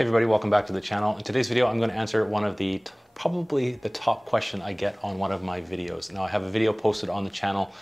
Hey everybody, welcome back to the channel. In today's video, I'm going to answer one of the probably the top question I get on one of my videos. Now I have a video posted on the channel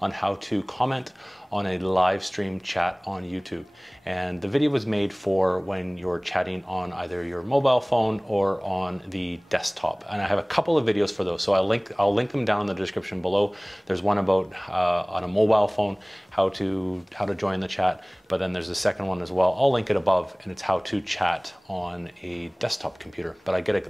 on how to comment on a live stream chat on YouTube. And the video was made for when you're chatting on either your mobile phone or on the desktop. And I have a couple of videos for those. So I'll link, I'll link them down in the description below. There's one about uh, on a mobile phone, how to, how to join the chat. But then there's the second one as well. I'll link it above and it's how to chat on a desktop computer. But I get a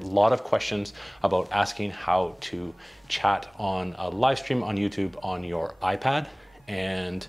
lot of questions about asking how to chat on a live stream on YouTube on your iPad. And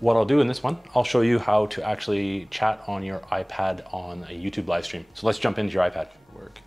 what I'll do in this one, I'll show you how to actually chat on your iPad on a YouTube live stream. So let's jump into your iPad. Work.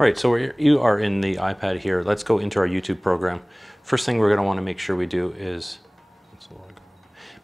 All right, so you are in the iPad here. Let's go into our YouTube program. First thing we're gonna wanna make sure we do is,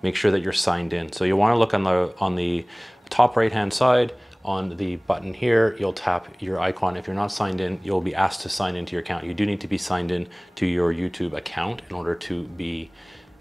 make sure that you're signed in. So you wanna look on the, on the top right-hand side, on the button here, you'll tap your icon. If you're not signed in, you'll be asked to sign into your account. You do need to be signed in to your YouTube account in order to be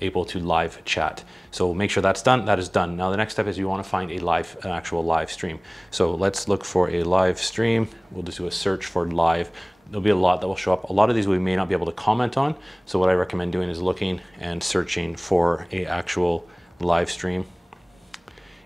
able to live chat. So make sure that's done, that is done. Now the next step is you wanna find a live, an actual live stream. So let's look for a live stream. We'll just do a search for live. There'll be a lot that will show up. A lot of these we may not be able to comment on. So what I recommend doing is looking and searching for a actual live stream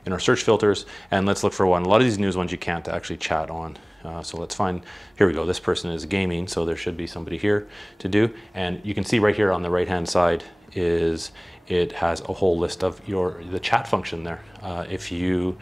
in our search filters and let's look for one. A lot of these news ones you can't actually chat on. Uh, so let's find, here we go, this person is gaming, so there should be somebody here to do. And you can see right here on the right hand side is it has a whole list of your the chat function there. Uh, if you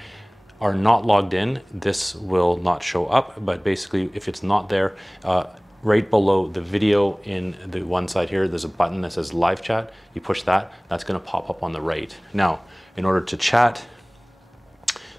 are not logged in, this will not show up, but basically if it's not there, uh, right below the video in the one side here, there's a button that says live chat. You push that, that's gonna pop up on the right. Now, in order to chat,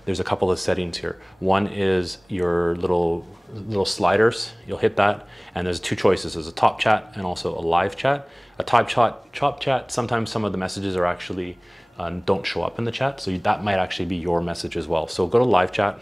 there's a couple of settings here. One is your little little sliders. You'll hit that, and there's two choices. There's a top chat and also a live chat. A top chat, top chat. Sometimes some of the messages are actually uh, don't show up in the chat, so that might actually be your message as well. So go to live chat.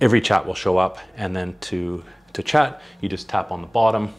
Every chat will show up, and then to to chat, you just tap on the bottom,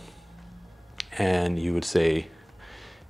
and you would say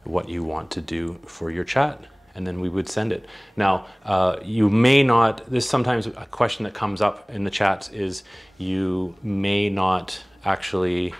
what you want to do for your chat and then we would send it. Now, uh, you may not, this sometimes a question that comes up in the chats is you may not actually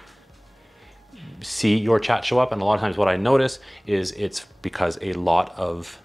see your chat show up. And a lot of times what I notice is it's because a lot of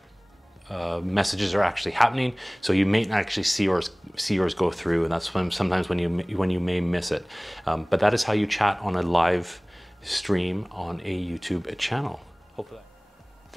uh, messages are actually happening. So you may not actually see yours, see yours go through. And that's when sometimes when you, when you may miss it. Um, but that is how you chat on a live stream on a YouTube channel. Hopefully.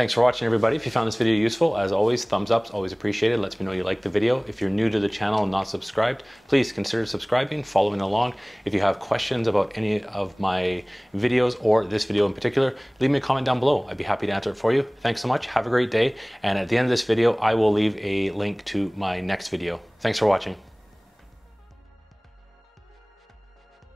Thanks for watching everybody. If you found this video useful, as always, thumbs up always appreciated. Lets me know you like the video. If you're new to the channel and not subscribed, please consider subscribing, following along. If you have questions about any of my videos or this video in particular, leave me a comment down below. I'd be happy to answer it for you. Thanks so much. Have a great day. And at the end of this video, I will leave a link to my next video. Thanks for watching.